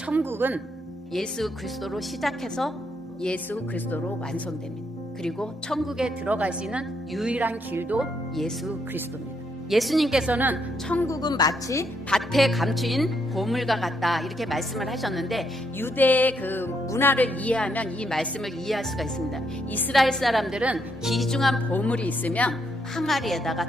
천국은 예수 그리스도로 시작해서 예수 그리스도로 완성됩니다. 그리고 천국에 들어갈 수 있는 유일한 길도 예수 그리스도입니다. 예수님께서는 천국은 마치 밭에 감추인 보물과 같다 이렇게 말씀을 하셨는데 유대의 그 문화를 이해하면 이 말씀을 이해할 수가 있습니다. 이스라엘 사람들은 귀중한 보물이 있으면 항아리에다가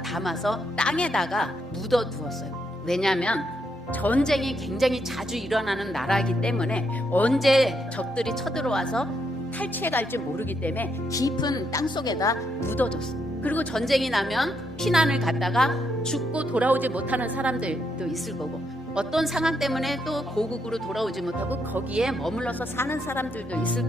담아서 땅에다가 묻어 두었어요. 왜냐하면 전쟁이 굉장히 자주 일어나는 나라이기 때문에 언제 적들이 쳐들어와서 탈취해 갈지 모르기 때문에 깊은 땅 속에다 묻어줬어요. 그리고 전쟁이 나면 피난을 갔다가 죽고 돌아오지 못하는 사람들도 있을 거고 어떤 상황 때문에 또 고국으로 돌아오지 못하고 거기에 머물러서 사는 사람들도 있을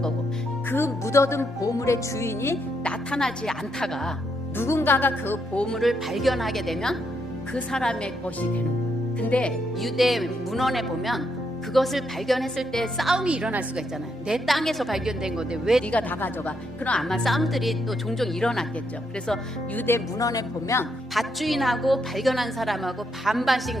거고 그 묻어둔 보물의 주인이 나타나지 않다가 누군가가 그 보물을 발견하게 되면 그 사람의 것이 되는 거예요. 근데 유대 문헌에 보면 그것을 발견했을 때 싸움이 일어날 수가 있잖아요. 내 땅에서 발견된 건데 왜 네가 다 가져가? 그럼 아마 싸움들이 또 종종 일어났겠죠. 그래서 유대 문헌에 보면 밭주인하고 발견한 사람하고 반반씩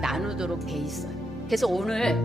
나누도록 돼 있어요. 그래서 오늘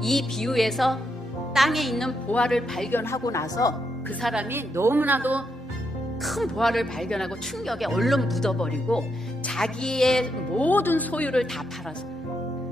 이 비유에서 땅에 있는 보화를 발견하고 나서 그 사람이 너무나도 큰 보화를 발견하고 충격에 얼른 묻어버리고 자기의 모든 소유를 다 팔아서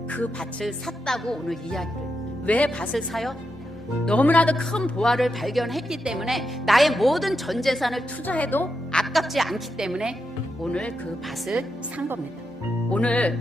그 밭을 샀다고 오늘 이야기를. 왜 밭을 사요? 너무나도 큰 보화를 발견했기 때문에 나의 모든 전 재산을 투자해도 아깝지 않기 때문에 오늘 그 밭을 산 겁니다. 오늘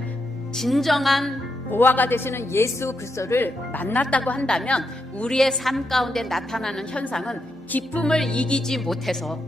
진정한 보화가 되시는 예수 그리스도를 만났다고 한다면 우리의 삶 가운데 나타나는 현상은 기쁨을 이기지 못해서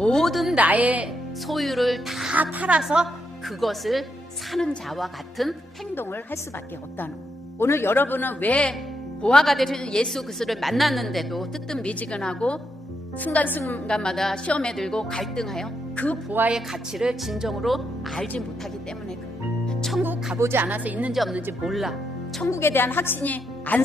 모든 나의 소유를 다 팔아서 그것을 사는 자와 같은 행동을 할 수밖에 없다는 거예요. 오늘 여러분은 왜 보화가 되시는 예수 그리스도를 만났는데도 뜨뜻미지근하고 순간순간마다 시험에 들고 갈등하여 그 보화의 가치를 진정으로 알지 못하기 때문에 그래요. 천국 가보지 않아서 있는지 없는지 몰라. 천국에 대한 확신이 안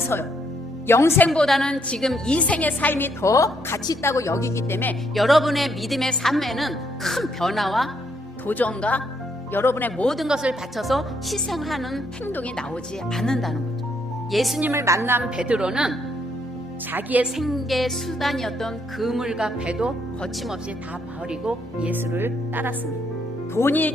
서요. 영생보다는 지금 이 생의 삶이 더 가치 있다고 여기기 때문에 여러분의 믿음의 삶에는 큰 변화와 도전과 여러분의 모든 것을 바쳐서 희생하는 행동이 나오지 않는다는 거죠. 예수님을 만난 베드로는 자기의 생계 수단이었던 그물과 배도 거침없이 다 버리고 예수를 따랐습니다. 돈이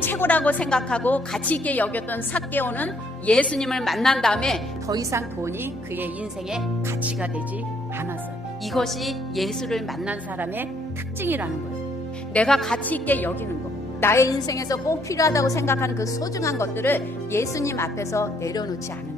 최고라고 생각하고 가치 있게 여겼던 삭개오는 예수님을 만난 다음에 더 이상 돈이 그의 인생의 가치가 되지 않았어요. 이것이 예수를 만난 사람의 특징이라는 거예요. 내가 가치 있게 여기는 것. 나의 인생에서 꼭 필요하다고 생각하는 그 소중한 것들을 예수님 앞에서 내려놓지 않으면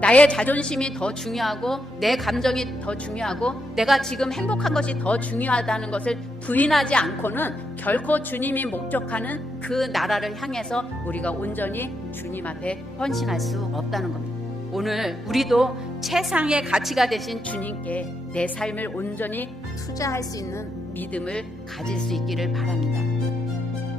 나의 자존심이 더 중요하고 내 감정이 더 중요하고 내가 지금 행복한 것이 더 중요하다는 것을 부인하지 않고는 결코 주님이 목적하는 그 나라를 향해서 우리가 온전히 주님 앞에 헌신할 수 없다는 겁니다. 오늘 우리도 최상의 가치가 되신 주님께 내 삶을 온전히 투자할 수 있는 믿음을 가질 수 있기를 바랍니다.